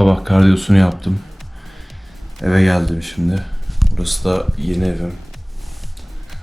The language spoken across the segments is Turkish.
Sabah kardiyosunu yaptım. Eve geldim şimdi. Burası da yeni evim.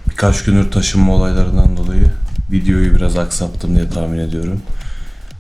Birkaç gündür taşınma olaylarından dolayı videoyu biraz aksattım diye tahmin ediyorum.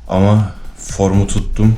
Ama formu tuttum.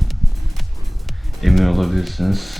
Emin olabilirsiniz.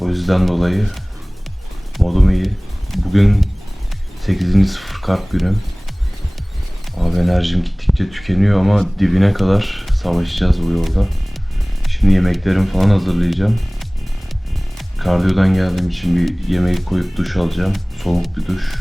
O yüzden dolayı modum iyi. Bugün 8. sıfır kart günüm. Abi enerjim gittikçe tükeniyor ama dibine kadar savaşacağız bu yolda. Şimdi yemeklerimi falan hazırlayacağım. Kardiyodan geldiğim için bir yemeği koyup duş alacağım. Soğuk bir duş.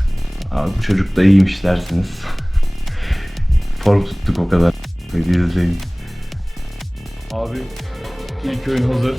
Abi bu çocuk da iyiymiş dersiniz. Form tuttuk o kadar. Hadi izleyin. Abi ilk öğün hazır.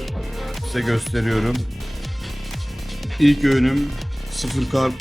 Size gösteriyorum. İlk öğünüm sıfır karp.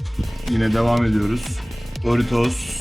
Yine devam ediyoruz. Doritos.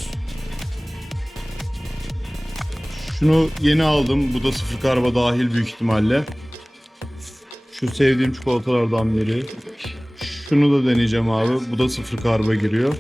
Şunu yeni aldım. Bu da sıfır karba dahil büyük ihtimalle. Şu sevdiğim çikolatalardan biri. Şunu da deneyeceğim abi. Bu da sıfır karba giriyor.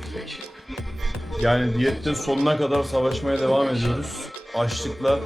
Yani diyette sonuna kadar savaşmaya devam ediyoruz. Açlıkla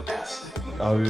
abi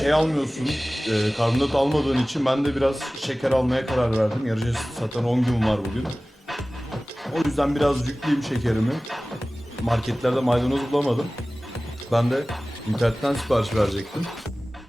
şey almıyorsun, e, karbonhidrat almadığın için ben de biraz şeker almaya karar verdim. Yarışa zaten 10 gün var bugün. O yüzden biraz yükleyeyim şekerimi. Marketlerde maydanoz bulamadım. Ben de internetten sipariş verecektim.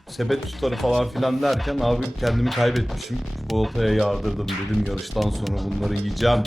Sepet tutarı falan filan derken abi kendimi kaybetmişim. Çikolataya yardırdım dedim yarıştan sonra bunları yiyeceğim.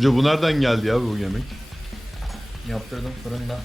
Hoca bu nereden geldi ya bu yemek? Yaptırdım fırında.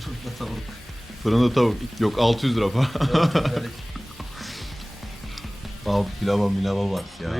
Fırında tavuk. Fırında tavuk. Yok 600 lira falan. Abi pilava milava bak ya.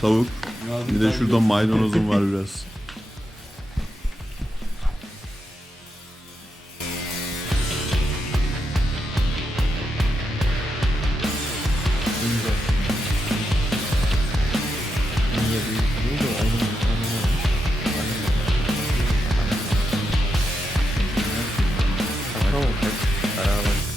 Tavuk. Bir de şurada maydanozum var biraz.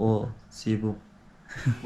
O Sibu.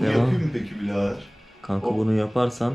Devam. peki birader? Kanka bunu yaparsan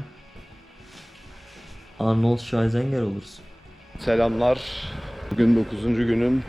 Arnold Schwarzenegger olursun. Selamlar. Bugün 9. günüm.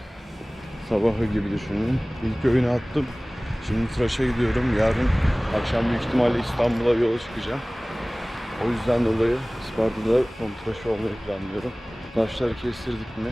Sabahı gibi düşünün. İlk öğünü attım. Şimdi tıraşa gidiyorum. Yarın akşam büyük ihtimalle İstanbul'a yola çıkacağım. O yüzden dolayı Isparta'da son tıraşı olmayı planlıyorum. Taşları kestirdik mi?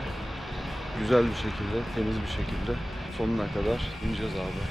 güzel bir şekilde, temiz bir şekilde sonuna kadar ineceğiz abi.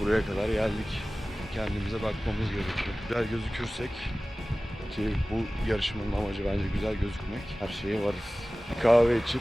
Buraya kadar geldik. Kendimize bakmamız gerekiyor. Güzel gözükürsek ki bu yarışmanın amacı bence güzel gözükmek. Her şeye varız. Bir kahve içip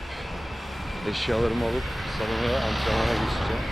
eşyalarımı alıp salona antrenmana geçeceğim.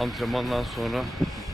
Antrenmandan sonra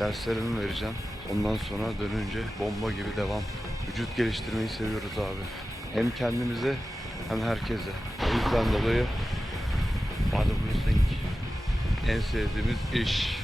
derslerimi vereceğim. Ondan sonra dönünce bomba gibi devam. Vücut geliştirmeyi seviyoruz abi. Hem kendimize hem herkese. O yüzden dolayı bodybuilding en sevdiğimiz iş.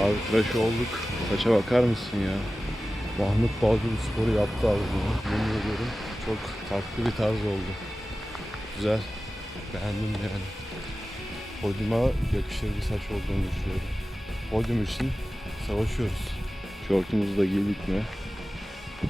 Abi tıraş olduk. Saça bakar mısın ya? Mahmut Balcı bu sporu yaptı abi bunu. Yemin ediyorum. Çok farklı bir tarz oldu. Güzel. Beğendim yani. Podyuma yakışır bir saç olduğunu düşünüyorum. Podyum için savaşıyoruz. Şortumuzu da giydik mi?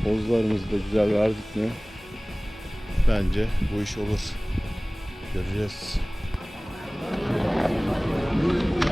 Pozlarımızı da güzel verdik mi? Bence bu iş olur. Göreceğiz.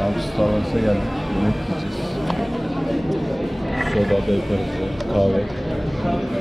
Abi Starbucks'a geldik. Yemek yiyeceğiz. Soda, beyperisi, kahve.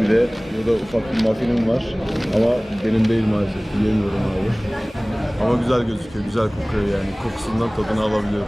Bir de burada ufak bir muffinim var. Ama benim değil maalesef. Yiyemiyorum abi. Ama güzel gözüküyor. Güzel kokuyor yani. Kokusundan tadını alabiliyorum.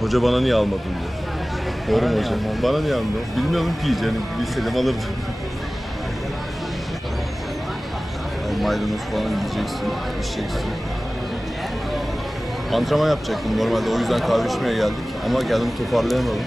Hoca bana niye almadın diyor. Doğru mu hocam? Bana niye almadın? Bilmiyorum ki yiyeceğini. Bilseydim alırdım. Maydanoz falan yiyeceksin, içeceksin. Antrenman yapacaktım normalde o yüzden kahve içmeye geldik ama kendimi toparlayamadım.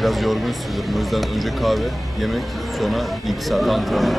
Biraz yorgun hissediyorum o yüzden önce kahve, yemek, sonra 2 saat antrenman.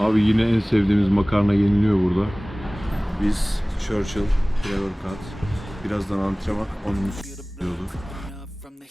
Abi yine en sevdiğimiz makarna yeniliyor burada. Biz Churchill, pre-workout, birazdan antrenman, onun istiyorduk.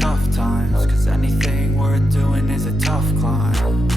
tough times. Cause anything worth doing is a tough climb.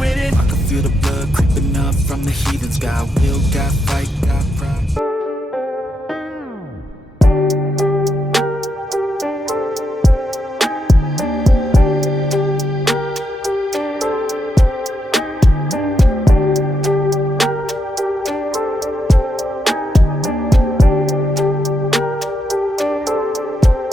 Be winning. I can feel the blood creeping up from the heathens. Got will, got fight,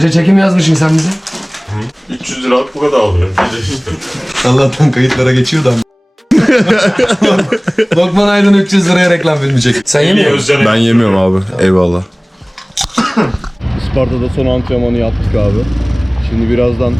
Gece çekim yazmışsın sen bize. 300 liralık bu kadar alırım. Allah'tan kayıtlara geçiyor da. Lokman Aydın 300 liraya reklam filmi çek. Sen yemiyor musun? Ben yemiyorum abi. Eyvallah. Isparta'da son antrenmanı yaptık abi. Şimdi birazdan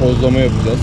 pozlama yapacağız.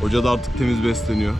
Hoca da artık temiz besleniyor.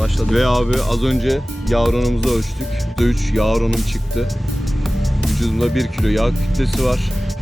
Başladı. Ve abi az önce yağ oranımızı ölçtük. 3 yağ oranım çıktı. Vücudumda 1 kilo yağ kütlesi var.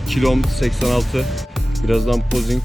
Kilom 86. Birazdan posing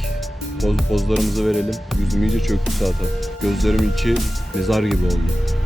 poz, pozlarımızı verelim. Yüzüm iyice çöktü zaten. Gözlerim içi mezar gibi oldu.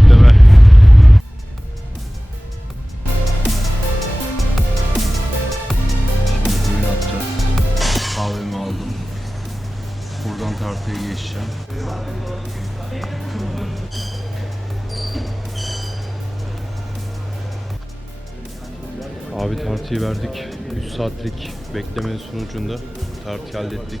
Abi tartıyı verdik. 3 saatlik beklemenin sonucunda tartıyı hallettik.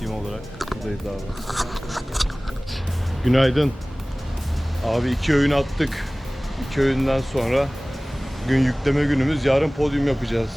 Team olarak buradayız abi. Günaydın. Abi iki öğün attık. İki öğünden sonra bugün yükleme günümüz. Yarın podyum yapacağız.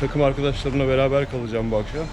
Takım arkadaşlarımla beraber kalacağım bu akşam.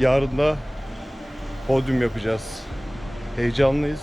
Yarın da podyum yapacağız. Heyecanlıyız.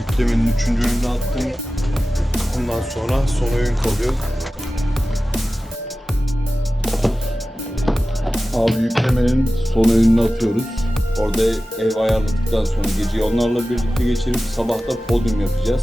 Yüklemenin üçüncü ürünü attım. Ondan sonra son oyun kalıyor. Abi yüklemenin son öğününü atıyoruz. Orada ev ayarladıktan sonra geceyi onlarla birlikte geçirip sabahta podyum yapacağız.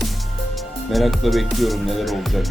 Merakla bekliyorum neler olacak.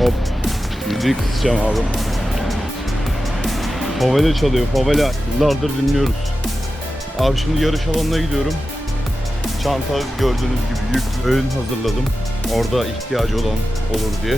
Hop. Müziği kısacağım abi. Favela çalıyor. Favela. Yıllardır dinliyoruz. Abi şimdi yarış alanına gidiyorum. Çanta gördüğünüz gibi yüklü öğün hazırladım. Orada ihtiyacı olan olur diye.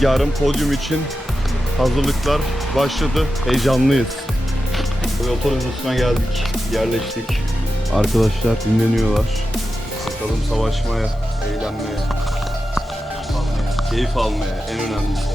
Yarın podyum için hazırlıklar başladı. Heyecanlıyız. Yol torunusuna geldik. Yerleştik. Arkadaşlar dinleniyorlar. Bakalım savaşmaya, eğlenmeye, keyif almaya en önemlisi.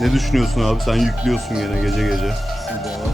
Ne düşünüyorsun abi? Sen yüklüyorsun gene gece gece. Su devam.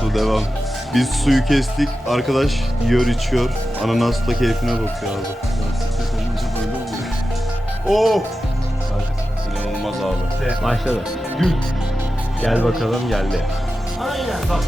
Su devam. Biz suyu kestik. Arkadaş yiyor içiyor. Ananasla keyfine bakıyor abi. Oh! İnanılmaz abi. Başladı. Gel bakalım geldi. Aynen bak.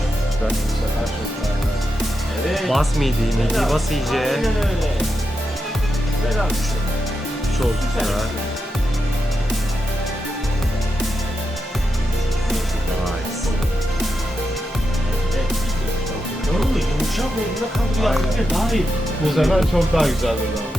Bas midi, midi bas iyice. Çok güzel. Bu sefer çok daha güzel durdu abi.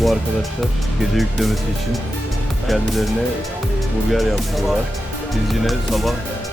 Bu arkadaşlar gece yüklemesi için kendilerine burger yapıyorlar. Biz yine sabah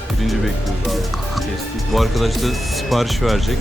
pirinci bekliyoruz abi. Kestik. Bu arkadaş da sipariş verecek.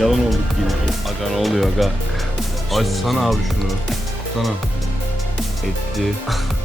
Yalan olduk yine. Aga ne oluyor aga? Açsana abi şunu. Sana. Etli.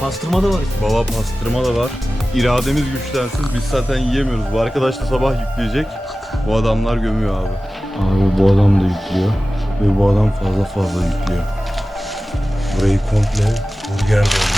Pastırma da var işte. Baba pastırma da var. İrademiz güçlensin. Biz zaten yiyemiyoruz. Bu arkadaş da sabah yükleyecek. Bu adamlar gömüyor abi. Abi bu adam da yüklüyor. Ve bu adam fazla fazla yüklüyor. Burayı komple burger doldu.